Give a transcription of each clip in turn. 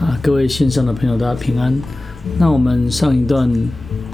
啊，各位线上的朋友，大家平安。那我们上一段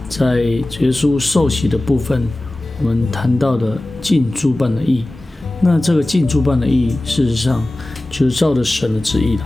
在耶稣受洗的部分，我们谈到的尽诸办的义。那这个尽诸办的义，事实上就是照着神的旨意了。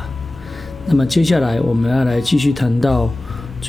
那么接下来我们要来继续谈到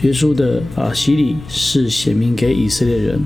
耶稣的啊洗礼是显明给以色列人。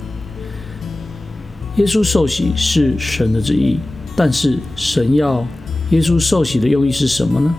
耶稣受洗是神的旨意，但是神要耶稣受洗的用意是什么呢？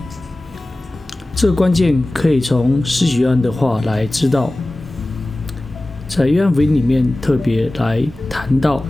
这个关键可以从施洗约翰的话来知道，在约翰福音里面特别来谈到，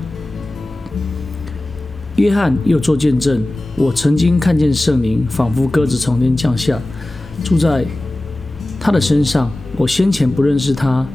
约翰又做见证，我曾经看见圣灵仿佛鸽子从天降下，住在他的身上。我先前不认识他，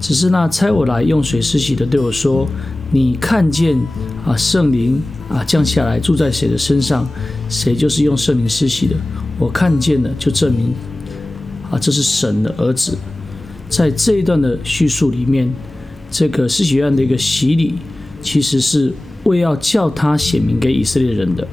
只是那差我来用水施洗的对我说：“你看见啊圣灵啊降下来住在谁的身上，谁就是用圣灵施洗的。”我看见了，就证明啊，这是神的儿子。在这一段的叙述里面，这个施洗约翰的一个洗礼，其实是为要叫他显明给以色列人的。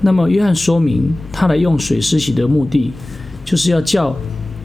那么，约翰说明他来用水施洗的目的，就是要叫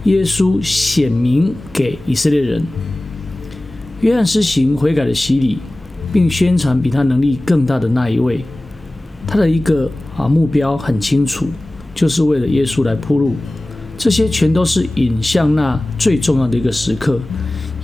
耶稣显明给以色列人。约翰施行悔改的洗礼，并宣传比他能力更大的那一位。他的一个啊目标很清楚。就是为了耶稣来铺路，这些全都是引向那最重要的一个时刻，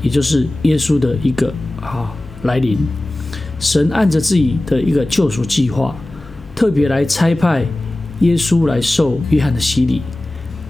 也就是耶稣的一个啊来临。神按着自己的一个救赎计划，特别来差派耶稣来受约翰的洗礼，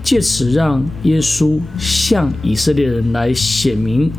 借此让耶稣向以色列人来显明，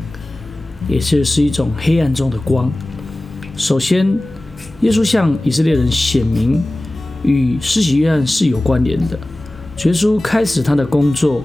也就是一种黑暗中的光。首先，耶稣向以色列人显明。与施洗约翰是有关联的。耶稣开始他的工作，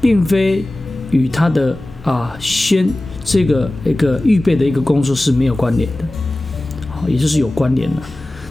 并非与他的啊先这个一个预备的一个工作是没有关联的，好，也就是有关联的。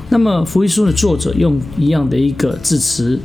那么福音书的作者用一样的一个字词，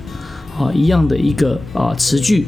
啊，一样的一个啊词句，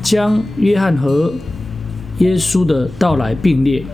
将约翰和耶稣的到来并列，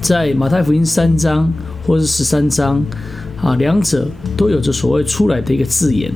在马太福音三章或是十三章。啊，两者都有着所谓“出来”的一个字眼，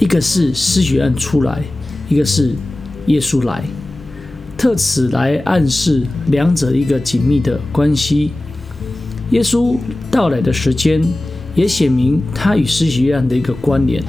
一个是施洗案出来，一个是耶稣来，特此来暗示两者一个紧密的关系。耶稣到来的时间也显明他与施洗案的一个关联，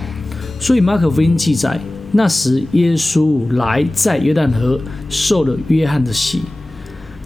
所以马可福音记载，那时耶稣来在约旦河受了约翰的洗。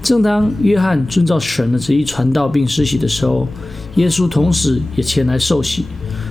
正当约翰遵照神的旨意传道并施洗的时候。耶稣同时也前来受洗，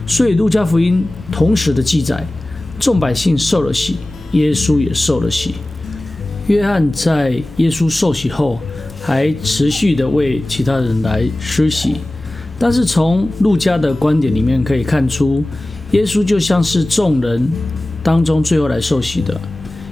所以路加福音同时的记载，众百姓受了洗，耶稣也受了洗。约翰在耶稣受洗后，还持续的为其他人来施洗。但是从路加的观点里面可以看出，耶稣就像是众人当中最后来受洗的，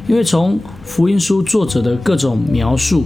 因为从福音书作者的各种描述，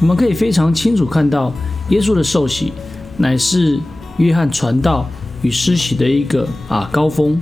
我们可以非常清楚看到耶稣的受洗。乃是约翰传道与施洗的一个啊高峰。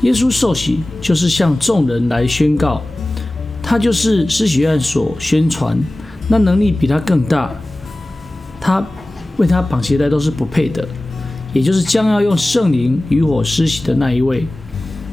耶稣受洗就是向众人来宣告，他就是施洗约翰所宣传，那能力比他更大，他为他绑鞋带都是不配的，也就是将要用圣灵与火施洗的那一位。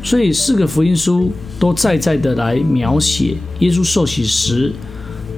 所以四个福音书都在在的来描写耶稣受洗时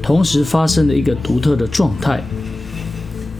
同时发生的一个独特的状态。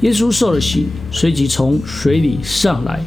耶稣受了洗，随即从水里上来。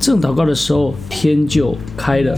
正祷告的时候，天就开了。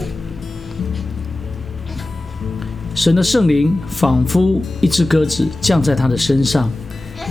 神的圣灵仿佛一只鸽子降在他的身上，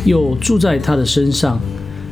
又住在他的身上。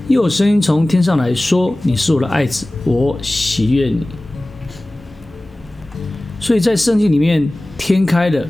又有声音从天上来说：“你是我的爱子，我喜悦你。”所以在圣经里面，天开了，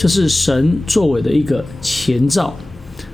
这是神作为的一个前兆。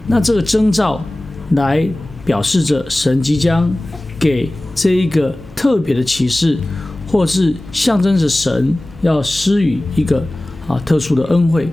那这个征兆。来表示着神即将给这一个特别的启示，或是象征着神要施予一个啊特殊的恩惠。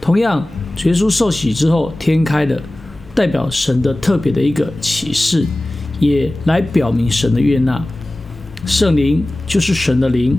同样，耶稣受洗之后，天开的，代表神的特别的一个启示，也来表明神的悦纳。圣灵就是神的灵，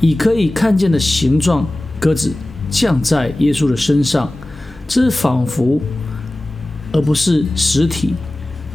以可以看见的形状鸽子降在耶稣的身上，这是仿佛。而不是实体，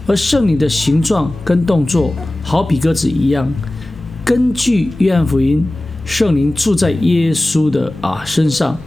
而圣灵的形状跟动作，好比鸽子一样。根据约翰福音，圣灵住在耶稣的啊身上。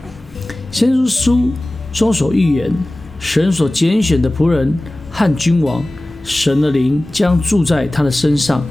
先知书中所预言，神所拣选的仆人和君王，神的灵将住在他的身上。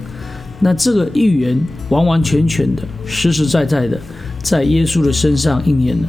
那这个预言完完全全的、实实在在的，在耶稣的身上应验了。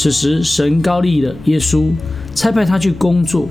此时，神高立了耶稣，差派他去工作。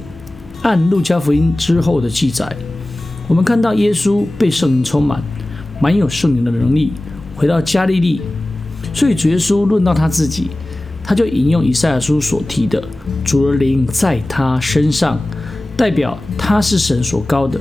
按路加福音之后的记载，我们看到耶稣被圣灵充满，满有圣灵的能力，回到加利利。所以主耶稣论到他自己，他就引用以赛亚书所提的“主的灵在他身上”，代表他是神所高的。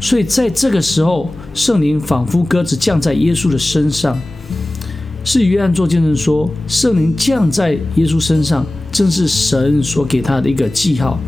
所以在这个时候，圣灵仿佛鸽子降在耶稣的身上。是约翰做见证说，圣灵降在耶稣身上，正是神所给他的一个记号，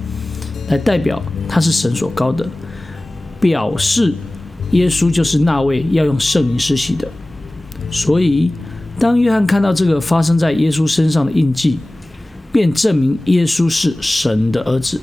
来代表他是神所高的，表示耶稣就是那位要用圣灵施洗的。所以，当约翰看到这个发生在耶稣身上的印记，便证明耶稣是神的儿子。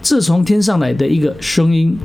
这从天上来的一个声音，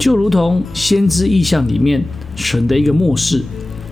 就如同先知意象里面神的一个漠视，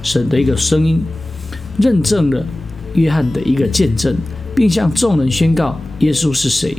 神的一个声音。认证了约翰的一个见证，并向众人宣告耶稣是谁。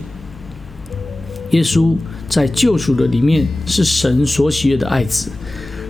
耶稣在救赎的里面是神所喜悦的爱子，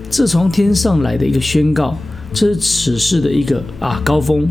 这从天上来的一个宣告，这是此事的一个啊高峰，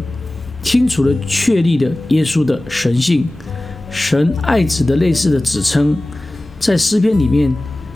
清楚的确立了耶稣的神性，神爱子的类似的指称，在诗篇里面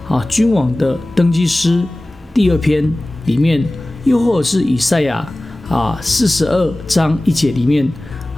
啊君王的登基诗第二篇里面，又或者是以赛亚。啊，四十二章一节里面，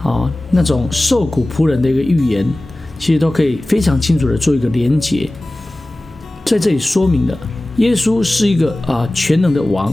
啊，那种受苦仆人的一个预言，其实都可以非常清楚的做一个连结，在这里说明了耶稣是一个啊全能的王，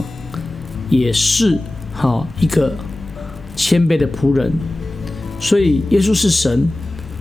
也是哈一个谦卑的仆人，所以耶稣是神，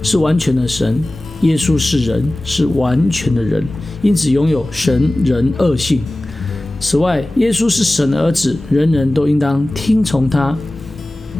是完全的神；耶稣是人，是完全的人，因此拥有神人二性。此外，耶稣是神的儿子，人人都应当听从他。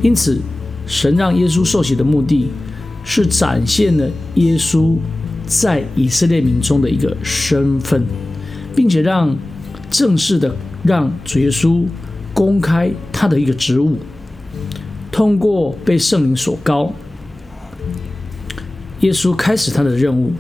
因此，神让耶稣受洗的目的，是展现了耶稣在以色列民中的一个身份，并且让正式的让主耶稣公开他的一个职务。通过被圣灵所高，耶稣开始他的任务，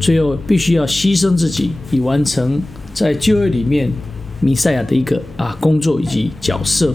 最后必须要牺牲自己，以完成在旧约里面。弥赛亚的一个啊工作以及角色，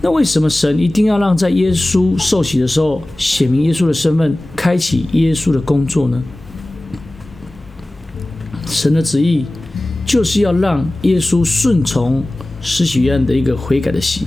那为什么神一定要让在耶稣受洗的时候写明耶稣的身份，开启耶稣的工作呢？神的旨意就是要让耶稣顺从施洗约翰的一个悔改的洗，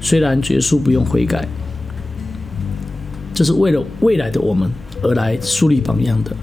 虽然耶稣不用悔改，这是为了未来的我们而来树立榜样的，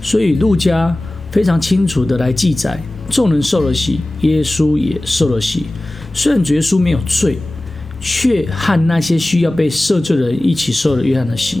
所以路加非常清楚的来记载。众人受了洗，耶稣也受了洗。虽然耶稣没有罪，却和那些需要被赦罪的人一起受了约翰的洗。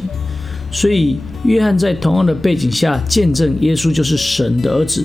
所以，约翰在同样的背景下见证耶稣就是神的儿子，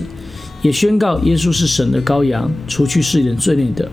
也宣告耶稣是神的羔羊，除去世人罪孽的。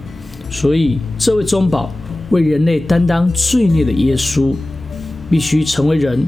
所以，这位中保为人类担当罪孽的耶稣，必须成为人，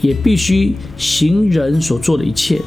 也必须行人所做的一切。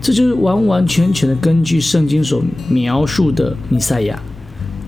这就是完完全全的根据圣经所描述的弥赛亚。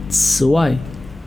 此外，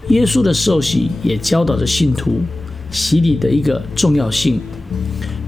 耶稣的受洗也教导着信徒洗礼的一个重要性。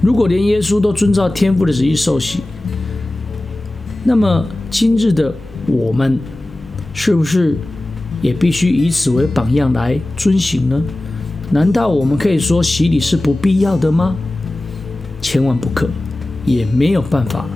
如果连耶稣都遵照天父的旨意受洗，那么今日的我们是不是也必须以此为榜样来遵行呢？难道我们可以说洗礼是不必要的吗？千万不可，也没有办法。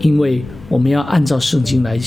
因为我们要按照圣经来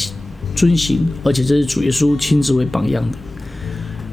遵行，而且这是主耶稣亲自为榜样的。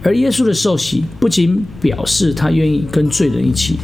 而耶稣的受洗不仅表示他愿意跟罪人一起，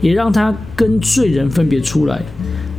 也让他跟罪人分别出来。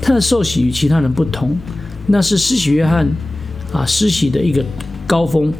他的受洗与其他人不同，那是施洗约翰啊施洗的一个高峰，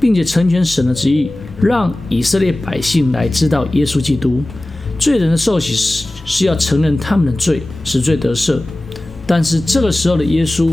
并且成全神的旨意，让以色列百姓来知道耶稣基督。罪人的受洗是是要承认他们的罪，使罪得赦。但是这个时候的耶稣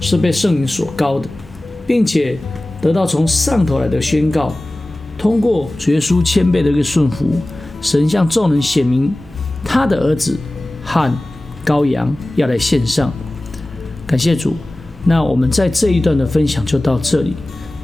是被圣灵所高的，并且得到从上头来的宣告。通过主耶稣谦卑的一个顺服，神向众人显明他的儿子和羔羊要来献上。感谢主。那我们在这一段的分享就到这里。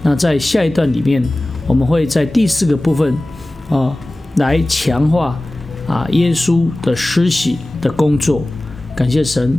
那在下一段里面，我们会在第四个部分啊来强化啊耶稣的施洗的工作。感谢神，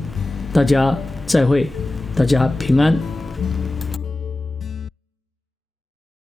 大家再会，大家平安。